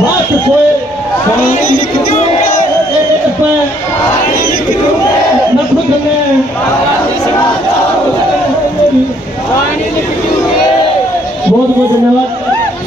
बात कोए पानी लिख दूँगे एक पे नख गने बहुत बहुत धन्यवाद।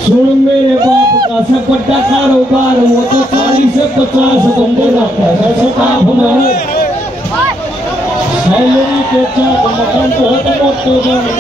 सुन मेरे बाप का सब बड़ा कारोबार वो तो चालीस से पचास बंदे रखता है। स्टाफ में सैलरी के चाप मकान बहुत मोटे जाने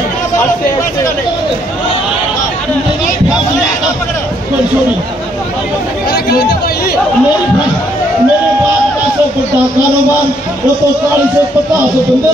मेरी बाप का सब बड़ा कारोबार, वो तो चालीस से पचास बंदे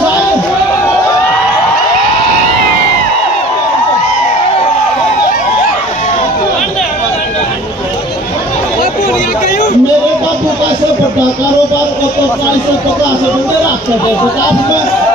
सारे मेरे बाबू का से बड़ा कारोबार को तो चालीस से पचास बंदे स्टाफ में।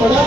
पड़ा।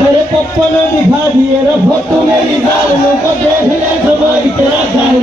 मेरे पप्पा ने दिखा दिए रे फ़ोटो मेरी दाल को देख ले समाई तेरा दाल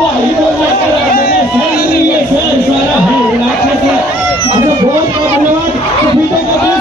भाई बोला करा मैंने सैलरी ये शहर सारा है अच्छा बहुत बहुत धन्यवाद।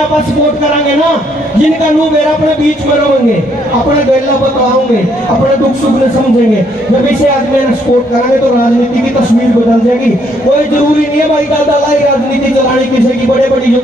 ना आप सपोर्ट करांगे ना, जिनका नू मेरा अपने बीच में रहेंगे, अपने गैला बतलाओगे अपने दुख सुख में समझेंगे। जब इसे आदमी ना सपोर्ट करांगे तो राजनीति की तस्वीर बदल जाएगी। कोई ज़रूरी नहीं है भाई, दादा लाई राजनीति चलानी किसी की बड़े बड़ी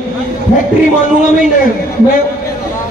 फैक्ट्री मानूँगा मैं मैं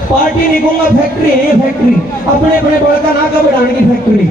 पार्टी नहीं कहूँगा फैक्ट्री है फैक्ट्री अपने अपने बड़ का ना का बढ़ाने की फैक्ट्री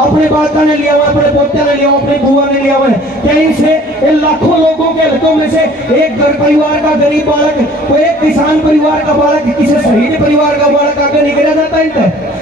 अपने बालका ने लिया हुआ है, अपने पोते ने लिया हुआ अपनी बुआ ने लिया हुआ है। कहीं से इन लाखों लोगों के हलकों में से एक घर परिवार का गरीब बालक कोई एक किसान परिवार का बालक किसी शहीद परिवार का बालक आगे निकला जाता है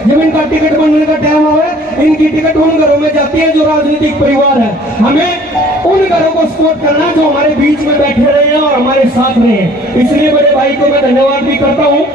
जब इनका टिकट बनने का टाइम आवे इनकी टिकट उन घरों में जाती है जो राजनीतिक परिवार है। हमें उन घरों को सपोर्ट करना जो हमारे बीच में बैठे रहे हैं और हमारे साथ रहे हैं। इसलिए बड़े भाई को मैं धन्यवाद भी करता हूँ।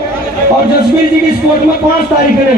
और जसवीर जी की सपोर्ट में पाँच तारीख ने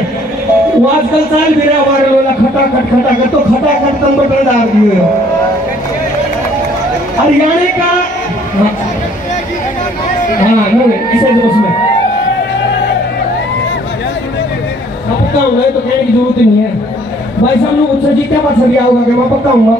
वो आजकल चाल भी रहा हमारे लोग खटा खट खटा खट तो खटा खट तुम बटन डाल दिए हो। हरियाणा का हाँ हाँ, नहीं, इसे जो उसमें। हाँ पक्का हूँ तो कहने की ज़रूरत ही नहीं है। भाई साहब लोग मुझसे जीते पास गया होगा कि मैं पक्का हूँ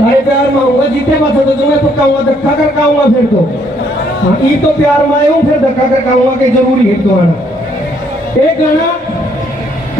अरे प्यार में आऊँगा जीते पास तो तुम्हें पक्का हूँ धक्का कर आऊँगा फिर तो। हाँ ये तो प्यार में आया हूँ फिर धक्का कर आऊँगा कि ज़रूरी है तो आना एक गाना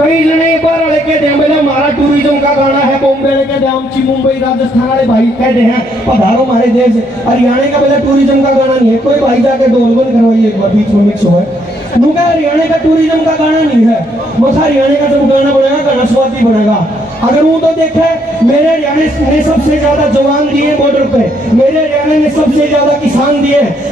कई जने एक बार कहते हैं बोले हमारा टूरिज़्म का गाना है बॉम्बे कहते हम ची मुंबई राजस्थान वाले भाई कहते हैं पधारो हमारे देश। हरियाणा का पहले टूरिज़्म का गाना नहीं है। कोई भाई जाके ढोल बंद करवाइए एक बार, बीच में मिक्स है नुका हरियाणा का टूरिज़्म का गाना नहीं है। बस हरियाणा का जब गाना बनेगा गाना स्वादी बनेगा अगर वो तो देखे, मेरे हरियाणा ने सबसे ज़्यादा जवान दिए बॉर्डर पे। मेरे हरियाणा ने सबसे ज़्यादा किसान दिए।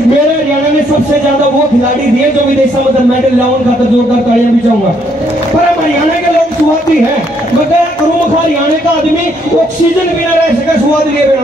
मेरे हरियाणा ने सबसे ज़्यादा वो खिलाड़ी दिए जो विदेशा मतलब मेडल लावन का तो जोरदार तालियाँ भी चाहूँगा पर हम हरियाणा के लोग स्वादी हैं। मगर करूँ हरियाणा का आदमी ऑक्सीजन बिना रह सके लिए बिना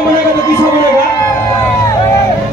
बनेगा तो किसा बनेगा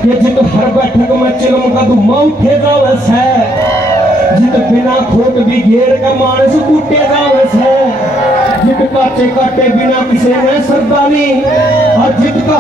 ये जित हर बैठक में चिलम का धुआँ उठे जावस है। जित बिना भी घेर का मानस बिना जित का